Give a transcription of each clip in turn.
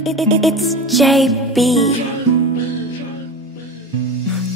It's JB.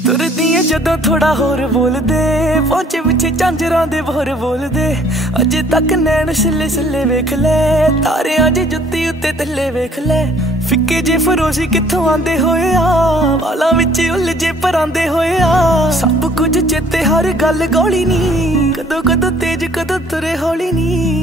ਤੁਰਦੀ ਏ ਜਦੋਂ ਥੋੜਾ ਹੋਰ ਬੋਲਦੇ ਪਹੁੰਚੇ ਪਿੱਛੇ ਚਾਂਜਰਾਂ ਦੇ ਬੋਰ ਬੋਲਦੇ। ਅਜੇ ਤੱਕ ਨੈਣ ਸਿੱਲੇ ਸਿੱਲੇ ਵੇਖ ਲੈ, ਤਾਰਿਆਂ ਦੀ ਜੁੱਤੀ ਉੱਤੇ ਥੱਲੇ ਵੇਖ ਲੈ। ਫਿੱਕੇ ਜੇ ਫਰੋਸ਼ੀ ਕਿੱਥੋਂ ਆਂਦੇ ਹੋਏ ਆ? ਵਾਲਾਂ ਵਿੱਚ ਉਲਝੇ ਪਰਾਂਦੇ ਹੋਏ ਆ? ਸਭ ਕੁਝ ਚੇਤੇ, ਹਰ ਗੱਲ ਗੋਲੀ ਨਹੀਂ ਕਦੋਂ ਕਦੋਂ ਤੇਜ, ਕਦੋਂ ਤੁਰੇ ਹੌਲੀ ਨਹੀਂ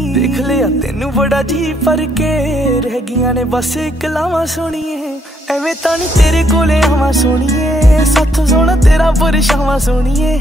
ਲਿਆ, ਤੈਨੂੰ ਬੜਾ ਜੀ ਪਰ ਕੇ ਰਹਿ ਗਈਆਂ ਨੇ ਬਸ ਕਲਾਵਾਂ ਸੁਣੀਏ। ਐਵੇਂ ਤਾਂ ਨਹੀਂ ਤੇਰੇ ਕੋਲੇ ਆਵਾਂ ਸੁਣੀਏ। ਸਾਥੋਂ ਸੋਣਾ ਤੇਰਾ ਪਰਛਾਵਾਂ ਸੋਣੀਏ।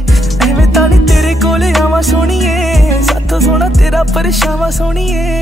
ਐਵੇਂ ਤਾਂ ਨਹੀਂ ਤੇਰੇ ਕੋਲੇ ਆਵਾਂ ਸੋਣੀਏ। ਸਾਥੋਂ ਸੋਣਾ ਤੇਰਾ ਪਰਛਾਵਾਂ ਸੋਣੀਏ।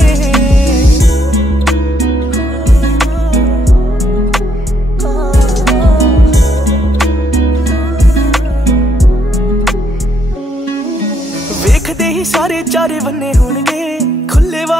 ਵੇਖਦੇ ਹੀ ਸਾਰੇ ਚਾਰੇ ਬੰਨੇ ਹੋਣਗੇ।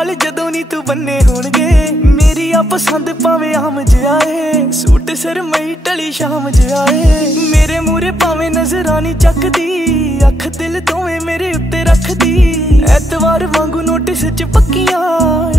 ਵਾਲ ਜਦੋਂ ਨਹੀਂ ਤੂੰ ਬੰਨੇ ਹੋਣਗੇ ਮੇਰੀ ਆ ਪਸੰਦ ਪਾਵੇਂ ਆਮ ਜਿਆਏ ਸੂਟ ਸਰਮਈ ਟਲੀ ਸ਼ਾਮ ਜਿਆਏ ਮੇਰੇ ਮੂਰੇ ਪਾਵੇਂ ਨਜ਼ਰਾਂ ਨਹੀਂ ਚੱਕਦੀ ਅੱਖ ਦਿਲ ਦੋਵੇਂ ਮੇਰੇ ਉੱਤੇ ਰੱਖਦੀ। ਐਤਵਾਰ ਵਾਂਗੂ ਨੋਟਿਸ ਚ ਪੱਕੀਆਂ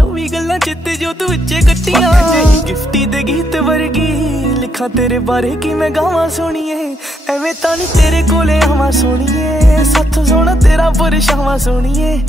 ਉਹ ਵੀ ਗੱਲਾਂ ਚਿੱਤੇ ਜੋ ਤੂੰ ਵਿੱਚੇ ਕੱਟੀਆਂ। ਗਿਫਟੀ ਦੇ ਗੀਤ ਵਰਗੀ ਲਿਖਾਂ ਤੇਰੇ ਬਾਰੇ ਕੀ ਮੈਂ ਗਾਵਾਂ ਸੁਣੀਏ। ਐਵੇਂ ਤਾਂ ਨਹੀਂ ਤੇਰੇ ਕੋਲੇ ਆਵਾਂ ਸੁਣੀਏ। ਸੱਥ ਸੋਣਾ ਤੇਰਾ ਪਰਛਾਵਾਂ ਸੁਣੀਏ।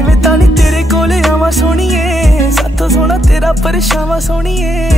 ਐਵੇਂ ਤਾਂ ਨਹੀਂ ਤੇਰੇ ਕੋਲੇ ਆਵਾਂ ਸੁਣੀਏ। ਸੱਥ ਸੋਣਾ ਤੇਰਾ ਪਰਛਾਵਾਂ ਸੁਣੀਏ।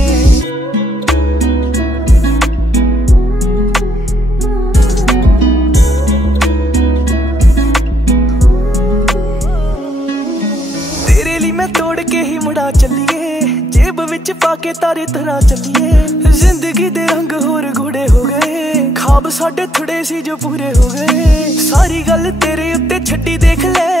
ਤੇਰੇ ਲਈ ਮੈਂ ਤੋੜ ਕੇ ਹੀ ਮੁੜਾ ਚੱਲੀਏ। ਜੇਬ ਵਿੱਚ ਪਾ ਕੇ ਤਾਰੇ ਤਰ੍ਹਾਂ ਚੱਲੀਏ। ਜ਼ਿੰਦਗੀ ਦੇ ਰੰਗ ਹੋਰ ਗੂੜੇ ਹੋ ਗਏ। ਖਾਬ ਸਾਡੇ ਥੋੜੇ ਸੀ ਜੋ ਪੂਰੇ ਹੋ ਗਏ। ਸਾਰੀ ਗੱਲ ਤੇਰੇ ਉੱਤੇ ਛੱਡੀ ਦੇਖ ਲੈ।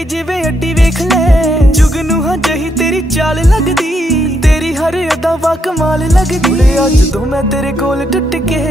ਉੱਤੇ ਜਿਵੇਂ ਅੱਡੀ ਵੇਖ ਲੈ। ਜੁਗ ਨੂੰ ਹਾਂ ਜਹੀ ਤੇਰੀ ਚਾਲ ਲੱਗਦੀ। ਤੇਰੀ ਹਰ ਅਦਾ ਵਾ ਕਮਾਲ ਲੱਗਦੀ। ਓਏ ਅੱਜ ਜਦੋਂ ਮੈਂ ਤੇਰੇ ਕੋਲ ਟੁੱਟ ਕੇ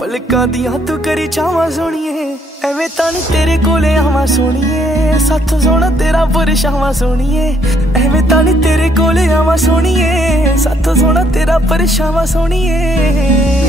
ਪਲਕਾਂ ਦੀਆਂ ਤੂੰ ਕਰੀ ਛਾਵਾਂ ਸੋਣੀਏ। ਐਵੇਂ ਤਾਂ ਨਹੀਂ ਤੇਰੇ ਕੋਲੇ ਆਵਾਂ ਸੋਣੀਏ। ਸੱਥ ਸੋਣਾ ਤੇਰਾ ਪਰਛਾਵਾਂ ਸੋਣੀਏ। ਐਵੇਂ ਤਾਂ ਨਹੀਂ ਤੇਰੇ ਕੋਲੇ ਆਵਾਂ ਸੋਣੀਏ। ਸੱਥ ਸੋਣਾ ਤੇਰਾ ਪਰਛਾਵਾਂ ਸੋਣੀਏ।